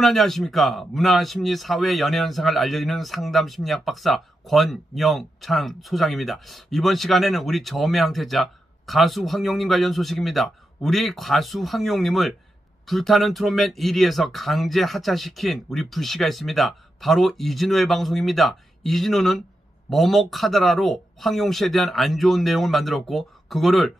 여러분 안녕하십니까? 문화 심리 사회 연애 현상을 알려드리는 상담 심리학 박사 권영창 소장입니다. 이번 시간에는 우리 점의 항태자 가수 황용님 관련 소식입니다. 우리 가수 황용님을 불타는 트롯맨 1위에서 강제 하차시킨 우리 불씨가 있습니다. 바로 이진호의 방송입니다. 이진호는 머뭇하더라로 황용 씨에 대한 안 좋은 내용을 만들었고 그거를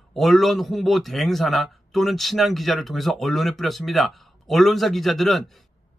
언론 홍보 대행사나 또는 친한 기자를 통해서 언론에 뿌렸습니다. 언론사 기자들은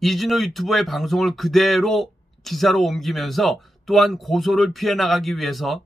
이진호 유튜버의 방송을 그대로 기사로 옮기면서 또한 고소를 피해 나가기 위해서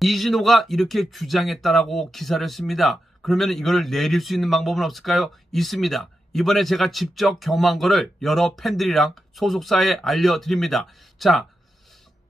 이진호가 이렇게 주장했다라고 기사를 씁니다. 그러면 이거를 내릴 수 있는 방법은 없을까요? 있습니다. 이번에 제가 직접 경험한 거를 여러 팬들이랑 소속사에 알려드립니다. 자,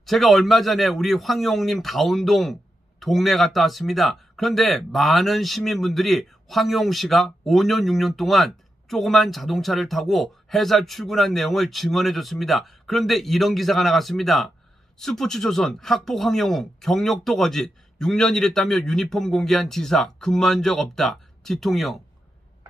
제가 얼마 전에 우리 황용님 다운동 동네 갔다 왔습니다. 그런데 많은 시민분들이 황용 씨가 5년, 6년 동안 조그만 자동차를 타고 회사 출근한 내용을 증언해 줬습니다. 그런데 이런 기사가 나갔습니다. 스포츠조선 학폭 황영웅 경력도 거짓 6년 일했다며 유니폼 공개한 D사 근무한 적 없다. 디통령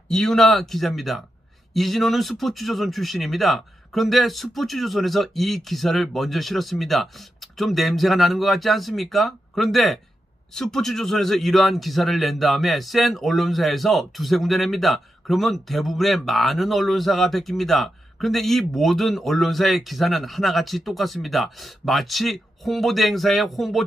이윤아 기자입니다. 이진호는 스포츠조선 출신입니다. 그런데 스포츠조선에서 이 기사를 먼저 실었습니다. 좀 냄새가 나는 것 같지 않습니까? 그런데 스포츠조선에서 이러한 기사를 낸 다음에 센 언론사에서 두세 군데 냅니다. 그러면 대부분의 많은 언론사가 베낍니다. 그런데 이 모든 언론사의 기사는 하나같이 똑같습니다. 마치 홍보대 행사의 홍보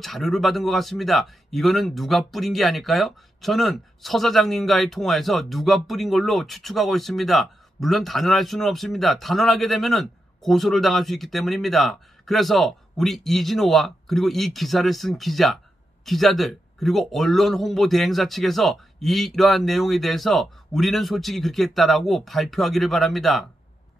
자료를 받은 것 같습니다. 이거는 누가 뿌린 게 아닐까요? 저는 서 사장님과의 통화에서 누가 뿌린 걸로 추측하고 있습니다. 물론 단언할 수는 없습니다. 단언하게 되면은 고소를 당할 수 있기 때문입니다. 그래서 우리 이진호와 그리고 이 기사를 쓴 기자, 기자들 그리고 언론 홍보 대행사 측에서 이러한 내용에 대해서 우리는 솔직히 그렇게 했다라고 발표하기를 바랍니다.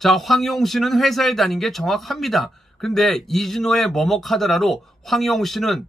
자, 황용 씨는 회사에 다닌 게 정확합니다. 근데 이진호의 머뭇하더라로 황용 씨는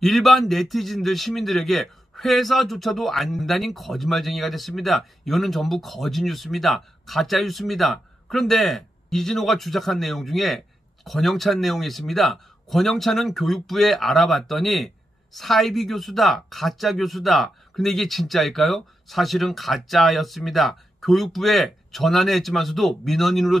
일반 네티즌들 시민들에게 회사조차도 안 다닌 거짓말쟁이가 됐습니다. 이거는 전부 거짓 뉴스입니다. 가짜 뉴스입니다. 그런데 이진호가 주작한 내용 중에 권영찬 내용이 있습니다. 권영찬은 교육부에 알아봤더니 사이비 교수다, 가짜 교수다. 근데 이게 진짜일까요? 사실은 가짜였습니다. 교육부에 전환을 했지만서도 민원인으로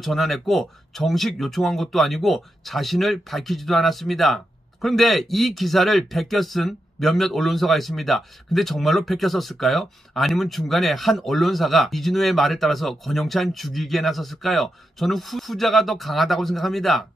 전환했고 정식 요청한 것도 아니고 자신을 밝히지도 않았습니다. 그런데 이 기사를 베껴 쓴 몇몇 언론사가 있습니다. 근데 정말로 베껴 썼을까요? 아니면 중간에 한 언론사가 이진우의 말을 따라서 권영찬 죽이기에 나섰을까요? 저는 후, 후자가 더 강하다고 생각합니다.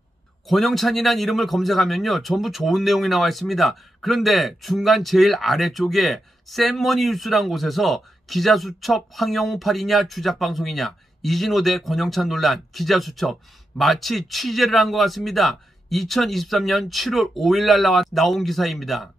권영찬이란 이름을 검색하면요. 전부 좋은 내용이 나와 있습니다. 그런데 중간 제일 아래쪽에 샘머니 뉴스란 곳에서 기자 수첩 황영우 팔이냐 주작 방송이냐 이진호 대 권영찬 논란 기자 수첩 마치 취재를 한 것 같습니다. 2023년 7월 5일 날 나와, 나온 기사입니다.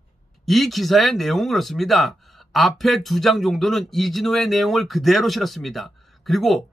이 기사의 내용은 그렇습니다. 앞에 두 장 정도는 이진호의 내용을 그대로 실었습니다. 그리고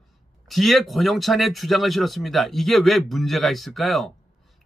뒤에 권영찬의 주장을 실었습니다. 이게 왜 문제가 있을까요?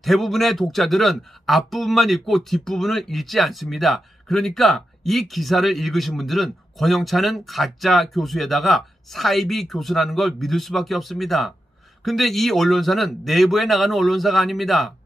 대부분의 독자들은 앞부분만 읽고 뒷부분을 읽지 않습니다. 그러니까 이 기사를 읽으신 분들은 권영찬은 가짜 교수에다가 사이비 교수라는 걸 믿을 수밖에 없습니다. 근데 이 언론사는 내부에 나가는 언론사가 아닙니다.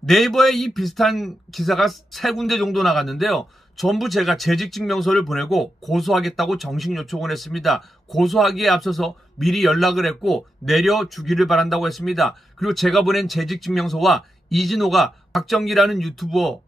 네이버에 이 비슷한 기사가 세 군데 정도 나갔는데요. 전부 제가 재직 증명서를 보내고 고소하겠다고 정식 요청을 했습니다. 고소하기에 앞서서 미리 연락을 했고 내려주기를 바란다고 했습니다. 그리고 제가 보낸 재직 증명서와 이진호가 박정기라는 유튜버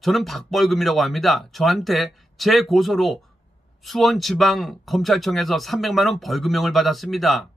저는 박벌금이라고 합니다. 저한테 제 고소로 수원 지방 검찰청에서 300만 원 벌금형을 받았습니다.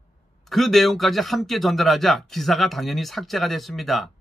그 내용까지 함께 전달하자 기사가 당연히 삭제가 됐습니다.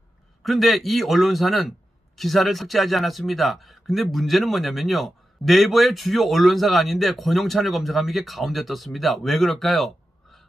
그런데 이 언론사는 기사를 삭제하지 않았습니다. 근데 문제는 뭐냐면요. 네이버의 주요 언론사가 아닌데 권영찬을 검색하면 이게 가운데 떴습니다. 왜 그럴까요?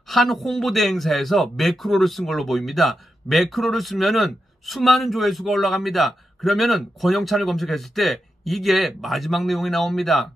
한 홍보대행사에서 매크로를 쓴 걸로 보입니다. 매크로를 쓰면은 수많은 조회수가 올라갑니다. 그러면은 권영찬을 검색했을 때 이게 마지막 내용이 나옵니다.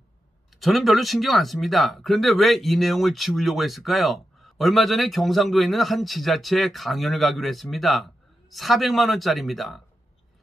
저는 별로 신경 안 씁니다. 그런데 왜 이 내용을 지우려고 했을까요? 얼마 전에 경상도에 있는 한 지자체에 강연을 가기로 했습니다. 400만 원짜리입니다.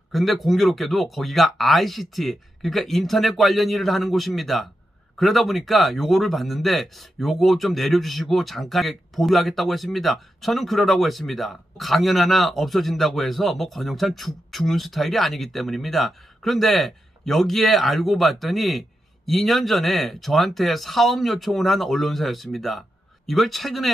그런데 공교롭게도 거기가 ICT, 그러니까 인터넷 관련 일을 하는 곳입니다. 그러다 보니까 요거를 봤는데 요거 좀 내려주시고 잠깐 보류하겠다고 했습니다. 저는 그러라고 했습니다. 강연 하나 없어진다고 해서 뭐 권영찬 죽, 죽는 스타일이 아니기 때문입니다. 그런데 여기에 알고 봤더니 2년 전에 저한테 사업 요청을 한 언론사였습니다. 이걸 최근에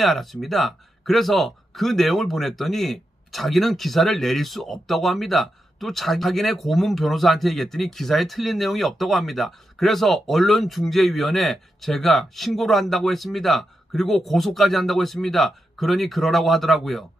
알았습니다. 그래서 그 내용을 보냈더니 자기는 기사를 내릴 수 없다고 합니다. 또 자기네 고문 변호사한테 얘기했더니 기사에 틀린 내용이 없다고 합니다. 그래서 언론중재위원회 제가 신고를 한다고 했습니다. 그리고 고소까지 한다고 했습니다. 그러니 그러라고 하더라고요.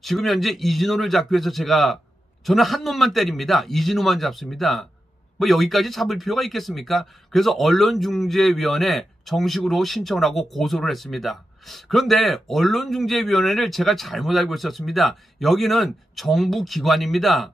지금 현재 이진호를 잡기 위해서 제가 저는 한 놈만 때립니다. 이진호만 잡습니다. 뭐 여기까지 잡을 필요가 있겠습니까? 그래서 언론중재위원회 정식으로 신청을 하고 고소를 했습니다. 그런데 언론중재위원회를 제가 잘못 알고 있었습니다. 여기는 정부 기관입니다.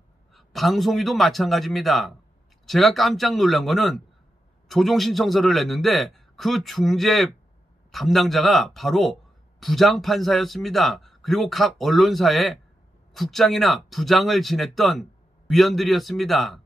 방송위도 마찬가지입니다. 제가 깜짝 놀란 거는 조정 신청서를 냈는데 그 중재 담당자가 바로 부장판사였습니다. 그리고 각 언론사의 국장이나 부장을 지냈던 위원들이었습니다.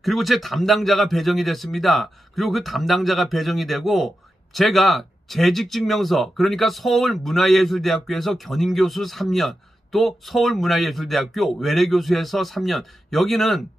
그리고 제 담당자가 배정이 됐습니다. 그리고 그 담당자가 배정이 되고 제가 재직증명서 그러니까 서울문화예술대학교에서 견인교수 3년 또 서울문화예술대학교 외래교수에서 3년 여기는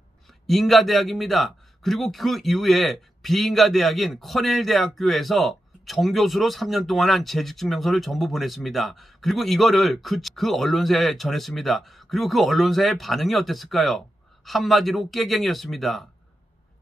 인가대학입니다. 그리고 그 이후에 비인가대학인 커넬대학교에서 정교수로 3년 동안 한 재직증명서를 전부 보냈습니다. 그리고 이거를 그, 그 언론사에 전했습니다. 그리고 그 언론사의 반응이 어땠을까요? 한마디로 깨갱이었습니다.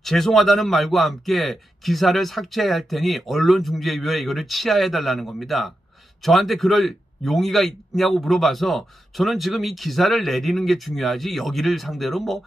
죄송하다는 말과 함께 기사를 삭제해야 할 테니 언론중재위원회 이거를 치하해달라는 겁니다. 저한테 그럴 용의가 있냐고 물어봐서 저는 지금 이 기사를 내리는 게 중요하지 여기를 상대로 뭐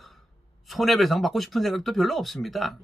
손해배상 받고 싶은 생각도 별로 없습니다.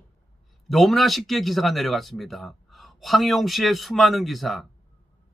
너무나 쉽게 기사가 내려갔습니다. 황용 씨의 수많은 기사,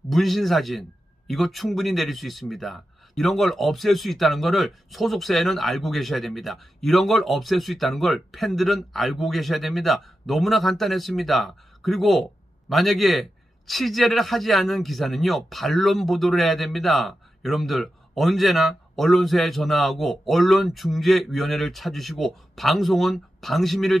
문신 사진, 이거 충분히 내릴 수 있습니다. 이런 걸 없앨 수 있다는 것을 소속사에는 알고 계셔야 됩니다. 이런 걸 없앨 수 있다는 걸 팬들은 알고 계셔야 됩니다. 너무나 간단했습니다. 그리고 만약에 취재를 하지 않은 기사는요, 반론 보도를 해야 됩니다. 여러분들, 언제나 언론사에 전화하고 언론중재위원회를 찾으시고 방송은 방심위를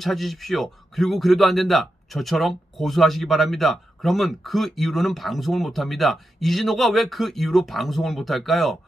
찾으십시오. 그리고 그래도 안 된다. 저처럼 고소하시기 바랍니다. 그러면 그 이후로는 방송을 못합니다. 이진호가 왜 그 이후로 방송을 못할까요?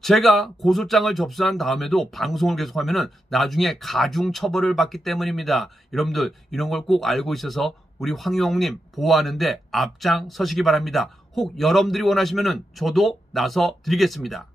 제가 고소장을 접수한 다음에도 방송을 계속하면 나중에 가중 처벌을 받기 때문입니다. 여러분들 이런 걸 꼭 알고 있어서 우리 황용님 보호하는데 앞장 서시기 바랍니다. 혹 여러분들이 원하시면 저도 나서 드리겠습니다.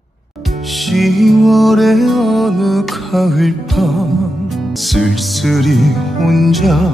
10월의 어느 가을밤 쓸쓸히 혼자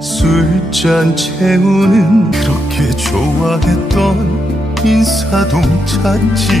술잔 채우는 그렇게 좋아했던 인사동 찻집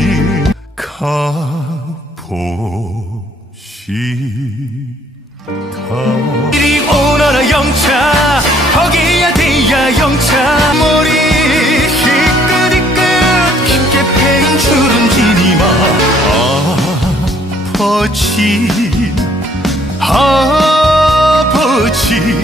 가보시다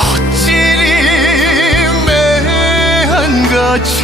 어찌리 매한같이요.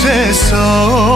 곳에서